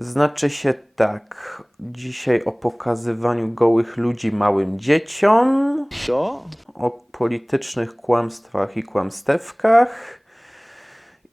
Znaczy się tak. Dzisiaj o pokazywaniu gołych ludzi małym dzieciom, Що? o politycznych kłamstwach i kłamstewkach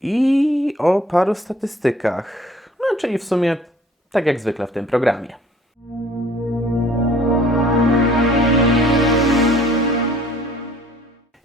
i o paru statystykach. No, czyli w sumie tak jak zwykle w tym programie.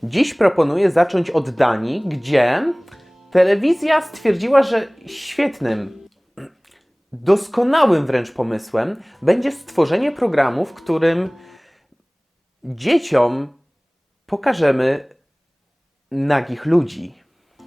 Dziś proponuję zacząć od Danii, gdzie telewizja stwierdziła, że świetnym, doskonałym wręcz pomysłem będzie stworzenie programu, w którym dzieciom pokażemy nagich ludzi.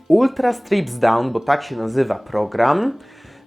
Ultra Strips Down, bo tak się nazywa program,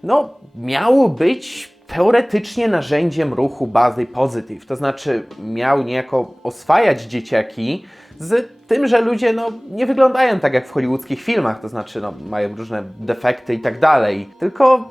no miało być teoretycznie narzędziem ruchu Body Positive, to znaczy miał niejako oswajać dzieciaki z tym, że ludzie no, nie wyglądają tak jak w hollywoodzkich filmach, to znaczy no, mają różne defekty i tak dalej. Tylko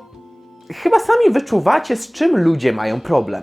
chyba sami wyczuwacie, z czym ludzie mają problem.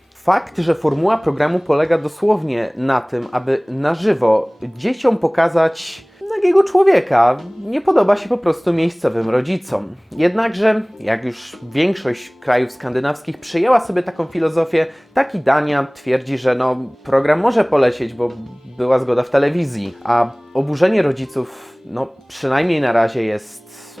Fakt, że formuła programu polega dosłownie na tym, aby na żywo dzieciom pokazać nagiego człowieka, nie podoba się po prostu miejscowym rodzicom. Jednakże, jak już większość krajów skandynawskich przyjęła sobie taką filozofię, tak i Dania twierdzi, że no, program może polecieć, bo była zgoda w telewizji, a oburzenie rodziców, no przynajmniej na razie jest,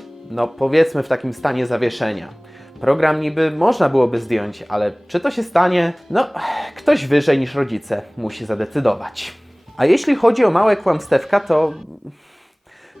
no powiedzmy w takim stanie zawieszenia. Program niby można byłoby zdjąć, ale czy to się stanie? No, ktoś wyżej niż rodzice musi zadecydować. A jeśli chodzi o małe kłamstewka, to,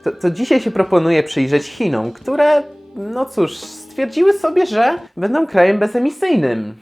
to, to dzisiaj się proponuje przyjrzeć Chinom, które, no cóż, stwierdziły sobie, że będą krajem bezemisyjnym.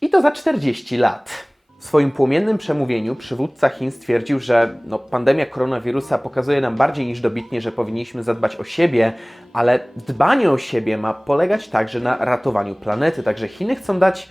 I to za 40 lat. W swoim płomiennym przemówieniu przywódca Chin stwierdził, że no, pandemia koronawirusa pokazuje nam bardziej niż dobitnie, że powinniśmy zadbać o siebie, ale dbanie o siebie ma polegać także na ratowaniu planety. Także Chiny chcą dać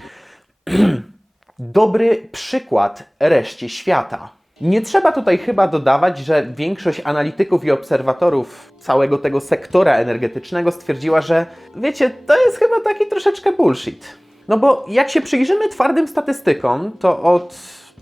dobry przykład reszcie świata. Nie trzeba tutaj chyba dodawać, że większość analityków i obserwatorów całego tego sektora energetycznego stwierdziła, że wiecie, to jest chyba taki troszeczkę bullshit. No bo jak się przyjrzymy twardym statystykom, to od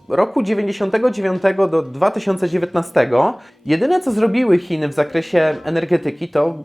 roku 99 do 2019 jedyne co zrobiły Chiny w zakresie energetyki to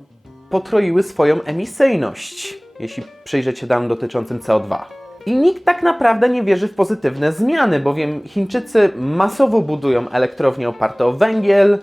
potroiły swoją emisyjność, jeśli przyjrzeć się danym dotyczącym CO2. I nikt tak naprawdę nie wierzy w pozytywne zmiany, bowiem Chińczycy masowo budują elektrownie oparte o węgiel,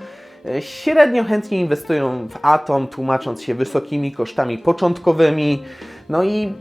średnio chętnie inwestują w atom, tłumacząc się wysokimi kosztami początkowymi. No i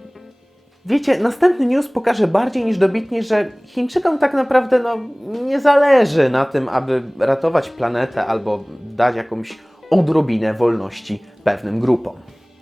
wiecie, następny news pokaże bardziej niż dobitnie, że Chińczykom tak naprawdę no, nie zależy na tym, aby ratować planetę albo dać jakąś odrobinę wolności pewnym grupom.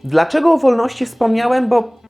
Dlaczego o wolności wspomniałem? Bo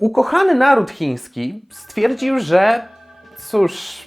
ukochany naród chiński stwierdził, że cóż,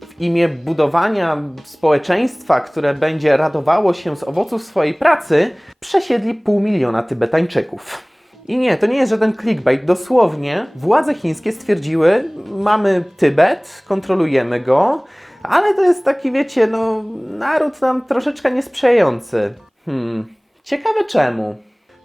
w imię budowania społeczeństwa, które będzie radowało się z owoców swojej pracy, przesiedli pół miliona Tybetańczyków. I nie, to nie jest żaden clickbait. Dosłownie władze chińskie stwierdziły, mamy Tybet, kontrolujemy go, ale to jest taki, wiecie, no, naród nam troszeczkę niesprzyjający. Hmm, ciekawe czemu.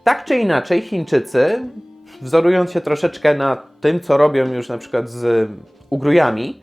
Tak czy inaczej, Chińczycy, wzorując się troszeczkę na tym, co robią już na przykład z ugrujami,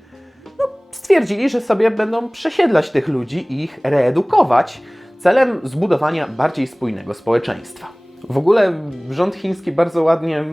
no, stwierdzili, że sobie będą przesiedlać tych ludzi i ich reedukować celem zbudowania bardziej spójnego społeczeństwa. W ogóle rząd chiński bardzo ładnie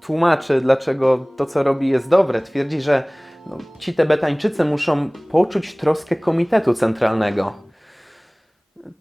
tłumaczy, dlaczego to, co robi, jest dobre. Twierdzi, że no, ci Tybetańczycy muszą poczuć troskę Komitetu Centralnego.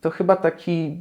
To chyba taki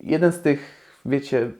jeden z tych, wiecie,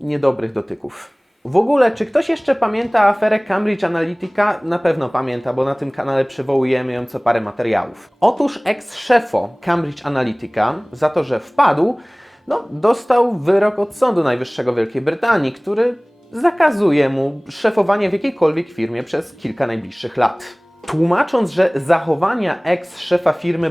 niedobrych dotyków. W ogóle, czy ktoś jeszcze pamięta aferę Cambridge Analytica? Na pewno pamięta, bo na tym kanale przywołujemy ją co parę materiałów. Otóż ex-szefo Cambridge Analytica za to, że wpadł, no, dostał wyrok od Sądu Najwyższego Wielkiej Brytanii, który zakazuje mu szefowania w jakiejkolwiek firmie przez kilka najbliższych lat. Tłumacząc, że zachowania ex-szefa firmy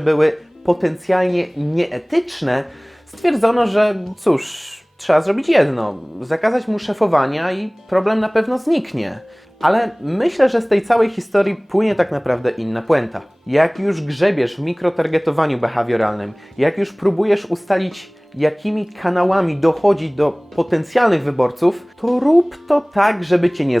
były potencjalnie nieetyczne, stwierdzono, że cóż, trzeba zrobić jedno: zakazać mu szefowania i problem na pewno zniknie. Ale myślę, że z tej całej historii płynie tak naprawdę inna puenta. Jak już grzebiesz w mikrotargetowaniu behawioralnym, jak już próbujesz ustalić, jakimi kanałami dochodzi do potencjalnych wyborców, to rób to tak, żeby cię nie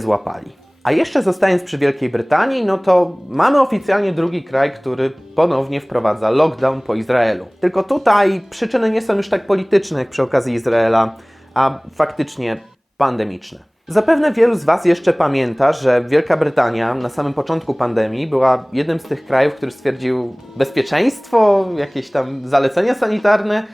złapali. A jeszcze zostając przy Wielkiej Brytanii, no to mamy oficjalnie drugi kraj, który ponownie wprowadza lockdown po Izraelu. Tylko tutaj przyczyny nie są już tak polityczne jak przy okazji Izraela, a faktycznie pandemiczne. Zapewne wielu z Was jeszcze pamięta, że Wielka Brytania na samym początku pandemii była jednym z tych krajów, który stwierdził bezpieczeństwo, jakieś tam zalecenia sanitarne.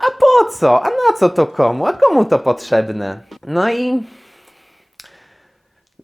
A po co? A na co to komu? A komu to potrzebne? No i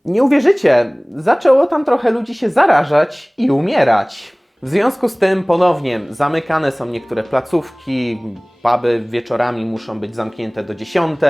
nie uwierzycie, zaczęło tam trochę ludzi się zarażać i umierać. W związku z tym ponownie zamykane są niektóre placówki, puby wieczorami muszą być zamknięte do 10,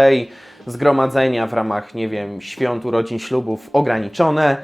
zgromadzenia w ramach, nie wiem, świąt, urodzin, ślubów ograniczone.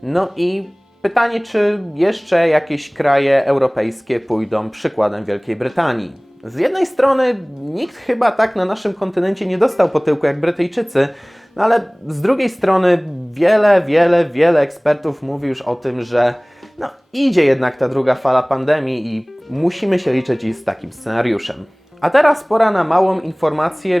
No i pytanie, czy jeszcze jakieś kraje europejskie pójdą przykładem Wielkiej Brytanii. Z jednej strony nikt chyba tak na naszym kontynencie nie dostał po tyłku jak Brytyjczycy, no ale z drugiej strony wiele, wiele, wiele ekspertów mówi już o tym, że no, idzie jednak ta druga fala pandemii i musimy się liczyć i z takim scenariuszem. A teraz pora na małą informację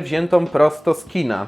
wziętą prosto z kina.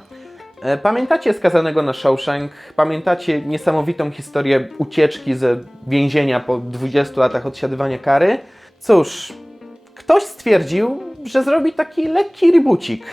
E, Pamiętacie skazanego na Shawshank? Pamiętacie niesamowitą historię ucieczki ze więzienia po 20 latach odsiadywania kary? Cóż, ktoś stwierdził, że zrobi taki lekki rebootik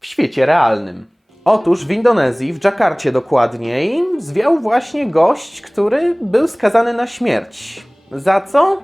w świecie realnym. Otóż w Indonezji, w Dżakarcie dokładniej, zwiał właśnie gość, który był skazany na śmierć. Za co?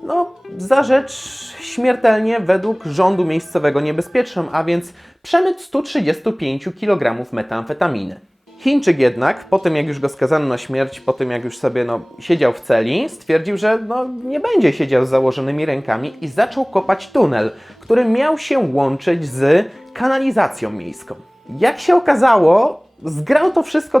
No, za rzecz śmiertelnie według rządu miejscowego niebezpieczną, a więc przemyt 135 kg metamfetaminy. Chińczyk jednak, po tym jak już go skazano na śmierć, po tym jak już sobie no, siedział w celi, stwierdził, że no, nie będzie siedział z założonymi rękami i zaczął kopać tunel, który miał się łączyć z kanalizacją miejską. Jak się okazało, zgrał to wszystko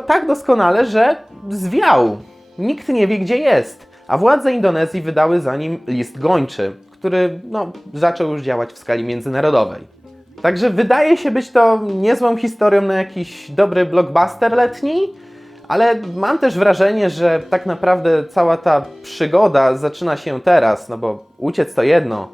tak doskonale, że zwiał. Nikt nie wie, gdzie jest. A władze Indonezji wydały za nim list gończy, który no, zaczął już działać w skali międzynarodowej. Także wydaje się być to niezłą historią na jakiś dobry blockbuster letni, ale mam też wrażenie, że tak naprawdę cała ta przygoda zaczyna się teraz, no bo uciec to jedno,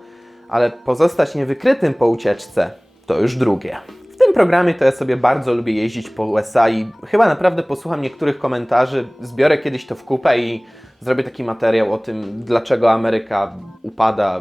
ale pozostać niewykrytym po ucieczce to już drugie. W tym programie to ja sobie bardzo lubię jeździć po USA i chyba naprawdę posłucham niektórych komentarzy, zbiorę kiedyś to w kupę i zrobię taki materiał o tym, dlaczego Ameryka upada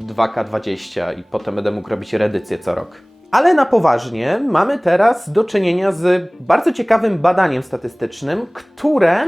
2K20 i potem będę mógł robić reedycję co rok. Ale na poważnie mamy teraz do czynienia z bardzo ciekawym badaniem statystycznym, które,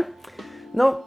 no,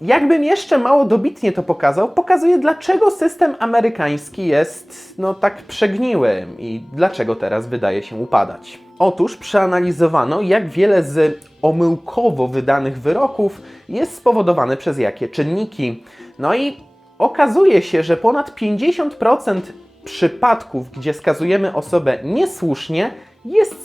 jakbym jeszcze mało dobitnie to pokazał, pokazuje dlaczego system amerykański jest, no, tak przegniły i dlaczego teraz wydaje się upadać. Otóż przeanalizowano, jak wiele z omyłkowo wydanych wyroków jest spowodowane przez jakie czynniki. No i okazuje się, że ponad 50% przypadków, gdzie skazujemy osobę niesłusznie, jest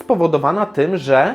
spowodowana tym, że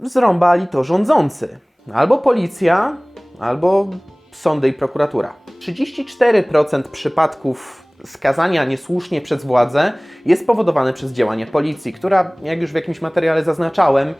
zrąbali to rządzący. Albo policja, albo sądy i prokuratura. 34% przypadków skazania niesłusznie przez władzę jest spowodowane przez działania policji, która, jak już w jakimś materiale zaznaczałem,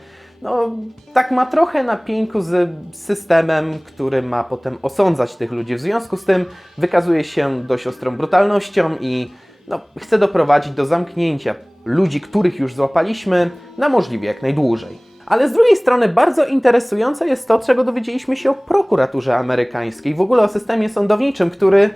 no, tak ma trochę na pieńku z systemem, który ma potem osądzać tych ludzi. W związku z tym wykazuje się dość ostrą brutalnością i no, chce doprowadzić do zamknięcia ludzi, których już złapaliśmy, na możliwie jak najdłużej. Ale z drugiej strony bardzo interesujące jest to, czego dowiedzieliśmy się o prokuraturze amerykańskiej, w ogóle o systemie sądowniczym, który,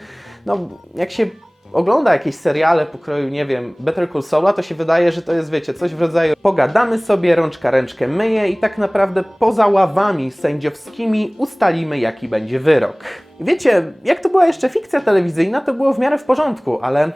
no, jak się ogląda jakieś seriale pokroju, nie wiem, Better Call Saula, to się wydaje, że to jest, wiecie, coś w rodzaju pogadamy sobie, rączka ręczkę myje i tak naprawdę poza ławami sędziowskimi ustalimy, jaki będzie wyrok. Wiecie, jak to była jeszcze fikcja telewizyjna, to było w miarę w porządku, ale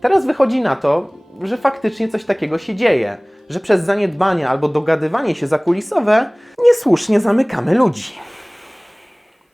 teraz wychodzi na to, że faktycznie coś takiego się dzieje, że przez zaniedbania albo dogadywanie się zakulisowe niesłusznie zamykamy ludzi.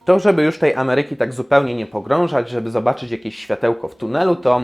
To, żeby już tej Ameryki tak zupełnie nie pogrążać, żeby zobaczyć jakieś światełko w tunelu, to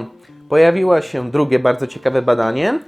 pojawiło się drugie bardzo ciekawe badanie,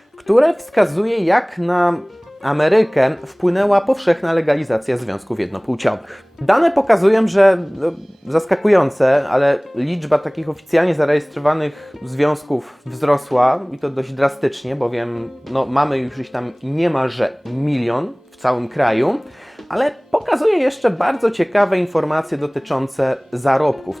które wskazuje, jak na Amerykę wpłynęła powszechna legalizacja związków jednopłciowych. Dane pokazują, że no, zaskakujące, ale liczba takich oficjalnie zarejestrowanych związków wzrosła i to dość drastycznie, bowiem no, mamy już gdzieś tam niemalże milion w całym kraju ale pokazuje jeszcze bardzo ciekawe informacje dotyczące zarobków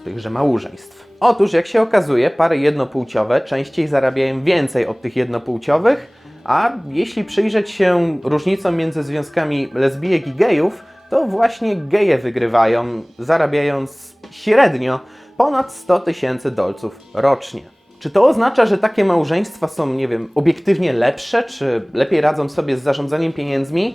tychże małżeństw. Otóż, jak się okazuje, pary jednopłciowe częściej zarabiają więcej od tych jednopłciowych, a jeśli przyjrzeć się różnicom między związkami lesbijek i gejów, to właśnie geje wygrywają, zarabiając średnio ponad 100 tysięcy dolców rocznie. Czy to oznacza, że takie małżeństwa są, nie wiem, obiektywnie lepsze, czy lepiej radzą sobie z zarządzaniem pieniędzmi?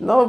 no,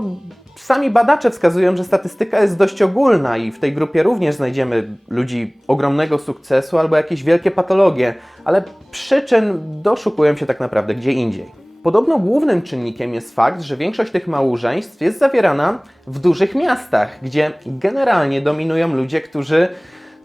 sami badacze wskazują, że statystyka jest dość ogólna i w tej grupie również znajdziemy ludzi ogromnego sukcesu albo jakieś wielkie patologie, ale przyczyn doszukują się tak naprawdę gdzie indziej. Podobno głównym czynnikiem jest fakt, że większość tych małżeństw jest zawierana w dużych miastach, gdzie generalnie dominują ludzie, którzy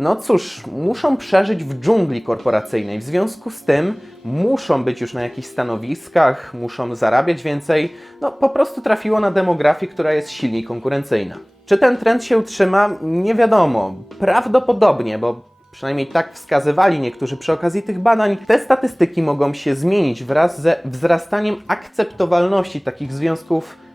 no cóż, muszą przeżyć w dżungli korporacyjnej. W związku z tym muszą być już na jakichś stanowiskach, muszą zarabiać więcej. No po prostu trafiło na demografię, która jest silniej konkurencyjna. Czy ten trend się utrzyma? Nie wiadomo. Prawdopodobnie, bo przynajmniej tak wskazywali niektórzy przy okazji tych badań, te statystyki mogą się zmienić wraz ze wzrastaniem akceptowalności takich związków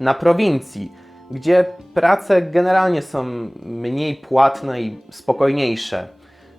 na prowincji gdzie prace generalnie są mniej płatne i spokojniejsze.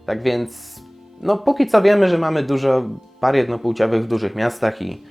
Tak więc, no póki co wiemy, że mamy dużo par jednopłciowych w dużych miastach i,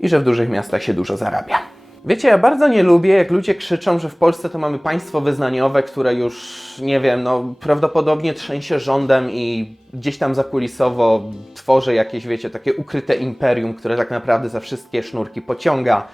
i że w dużych miastach się dużo zarabia. Wiecie, ja bardzo nie lubię, jak ludzie krzyczą, że w Polsce to mamy państwo wyznaniowe, które już, nie wiem, no prawdopodobnie trzęsie rządem i gdzieś tam zakulisowo tworzy jakieś, wiecie, takie ukryte imperium, które tak naprawdę za wszystkie sznurki pociąga.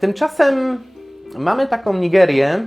Tymczasem mamy taką Nigerię,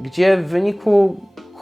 gdzie w wyniku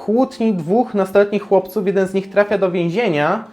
kłótni dwóch nastoletnich chłopców jeden z nich trafia do więzienia,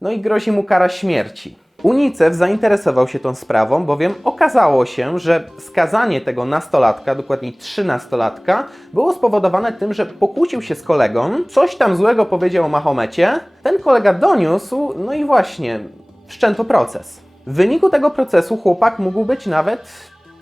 no i grozi mu kara śmierci. UNICEF zainteresował się tą sprawą, bowiem okazało się, że skazanie tego nastolatka, dokładniej trzynastolatka, było spowodowane tym, że pokłócił się z kolegą, coś tam złego powiedział o Mahomecie, ten kolega doniósł, no i właśnie, wszczęto proces. W wyniku tego procesu chłopak mógł być nawet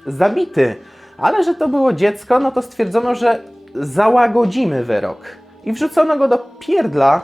zabity, ale że to było dziecko, no to stwierdzono, że załagodzimy wyrok. I wrzucono go do pierdla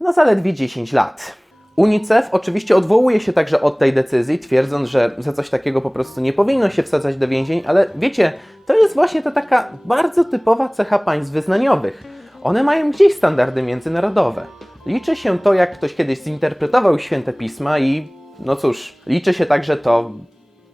na zaledwie 10 lat. UNICEF oczywiście odwołuje się także od tej decyzji, twierdząc, że za coś takiego po prostu nie powinno się wsadzać do więzień, ale wiecie, to jest właśnie ta taka bardzo typowa cecha państw wyznaniowych. One mają gdzieś standardy międzynarodowe. Liczy się to, jak ktoś kiedyś zinterpretował święte pisma i no cóż, liczy się także to,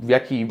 w jaki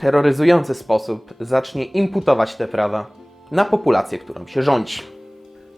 terroryzujący sposób zacznie imputować te prawa na populację, którą się rządzi.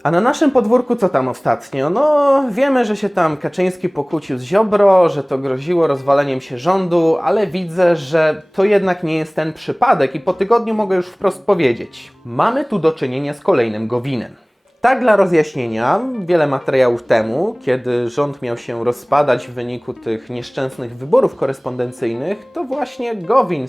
A na naszym podwórku co tam ostatnio? No, wiemy, że się tam Kaczyński pokłócił z Ziobro, że to groziło rozwaleniem się rządu, ale widzę, że to jednak nie jest ten przypadek i po tygodniu mogę już wprost powiedzieć. Mamy tu do czynienia z kolejnym Gowinem. Tak dla rozjaśnienia, wiele materiałów temu, kiedy rząd miał się rozpadać w wyniku tych nieszczęsnych wyborów korespondencyjnych, to właśnie Gowin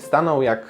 stanął jak,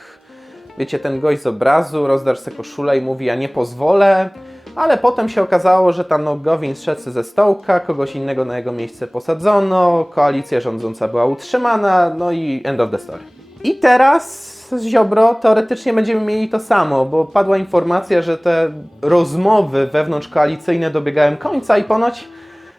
wiecie, ten gość z obrazu, rozdarł sobie koszulę i mówi, ja nie pozwolę, ale potem się okazało, że tam no, Gowin zszedł ze stołka, kogoś innego na jego miejsce posadzono, koalicja rządząca była utrzymana, no i end of the story. I teraz z Ziobro teoretycznie będziemy mieli to samo, bo padła informacja, że te rozmowy wewnątrzkoalicyjne dobiegają końca i ponoć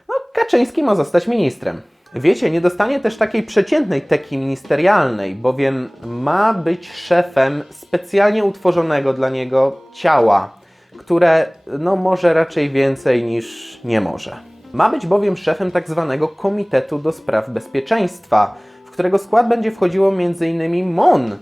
no, Kaczyński ma zostać ministrem. Wiecie, nie dostanie też takiej przeciętnej teki ministerialnej, bowiem ma być szefem specjalnie utworzonego dla niego ciała, które no może raczej więcej niż nie może. Ma być bowiem szefem tak zwanego Komitetu do Spraw Bezpieczeństwa, w którego skład będzie wchodziło m.in. MON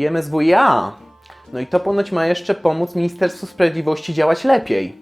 i MSWiA. No i to ponoć ma jeszcze pomóc Ministerstwu Sprawiedliwości działać lepiej.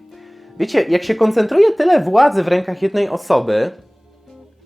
Wiecie, jak się koncentruje tyle władzy w rękach jednej osoby,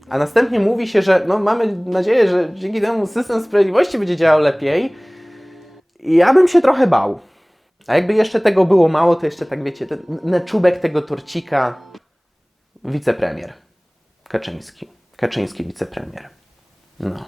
a następnie mówi się, że no, mamy nadzieję, że dzięki temu system sprawiedliwości będzie działał lepiej, ja bym się trochę bał. A jakby jeszcze tego było mało, to jeszcze tak wiecie, ten na czubek tego torcika wicepremier Kaczyński. Kaczyński wicepremier. No.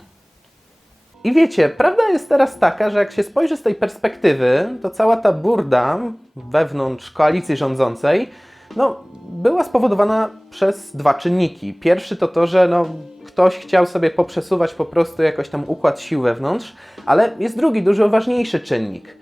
I wiecie, prawda jest teraz taka, że jak się spojrzy z tej perspektywy, to cała ta burda wewnątrz koalicji rządzącej no, była spowodowana przez dwa czynniki. Pierwszy to to, że no, ktoś chciał sobie poprzesuwać po prostu jakoś tam układ sił wewnątrz, ale jest drugi, dużo ważniejszy czynnik.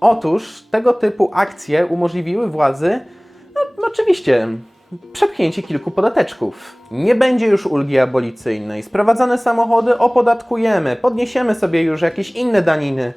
Otóż tego typu akcje umożliwiły władzy, no, oczywiście, przepchnięcie kilku podateczków. Nie będzie już ulgi abolicyjnej. Sprowadzane samochody opodatkujemy, podniesiemy sobie już jakieś inne daniny.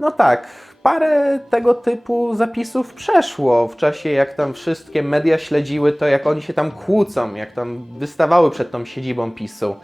No tak, parę tego typu zapisów przeszło w czasie, jak tam wszystkie media śledziły to, jak oni się tam kłócą, jak tam wystawały przed tą siedzibą PiSu.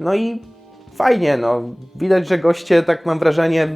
No i fajnie, no. Widać, że goście, tak mam wrażenie,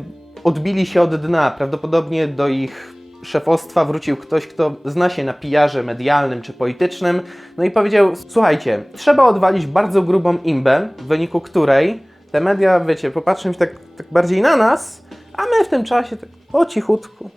odbili się od dna. Prawdopodobnie do ich szefostwa wrócił ktoś, kto zna się na pijarze medialnym czy politycznym, no i powiedział: Słuchajcie, trzeba odwalić bardzo grubą imbę, w wyniku której te media, wiecie, popatrzą się tak, tak bardziej na nas, a my w tym czasie tak po cichutku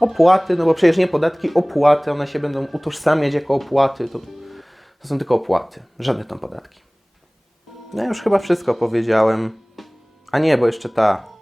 opłaty, no bo przecież nie podatki, opłaty, one się będą utożsamiać jako opłaty, to, to są tylko opłaty, żadne tam podatki. No ja już chyba wszystko powiedziałem. A nie, bo jeszcze ta.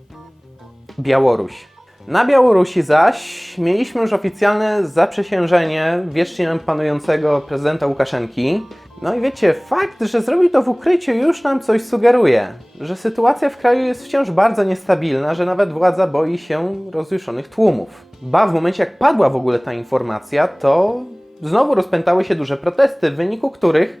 Białoruś. Na Białorusi zaś mieliśmy już oficjalne zaprzysiężenie wiecznie panującego prezydenta Łukaszenki. No i wiecie, fakt, że zrobił to w ukryciu już nam coś sugeruje, że sytuacja w kraju jest wciąż bardzo niestabilna, że nawet władza boi się rozjuszonych tłumów. Ba, w momencie jak padła w ogóle ta informacja, to znowu rozpętały się duże protesty, w wyniku których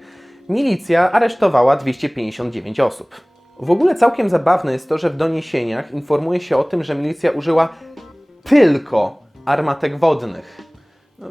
milicja aresztowała 259 osób. W ogóle całkiem zabawne jest to, że w doniesieniach informuje się o tym, że milicja użyła tylko armatek wodnych. No,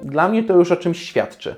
Dla mnie to już o czymś świadczy.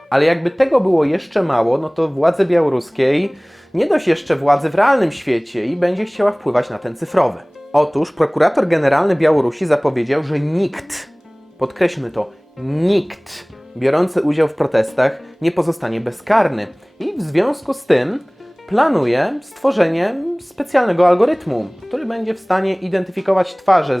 Ale jakby tego było jeszcze mało, no to władze białoruskiej nie dość jeszcze władzy w realnym świecie i będzie chciała wpływać na ten cyfrowy. Otóż prokurator generalny Białorusi zapowiedział, że nikt, podkreślmy to, nikt biorący udział w protestach nie pozostanie bezkarny. I w związku z tym planuje stworzenie specjalnego algorytmu, który będzie w stanie identyfikować twarze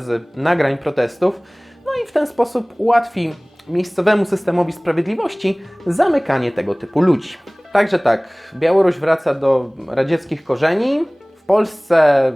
z nagrań protestów, no i w ten sposób ułatwi miejscowemu systemowi sprawiedliwości zamykanie tego typu ludzi. Także tak, Białoruś wraca do radzieckich korzeni. W Polsce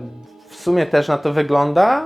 w sumie też na to wygląda.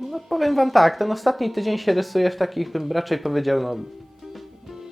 No powiem Wam tak, ten ostatni tydzień się rysuje w takich, bym raczej powiedział, no,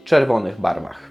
czerwonych barwach.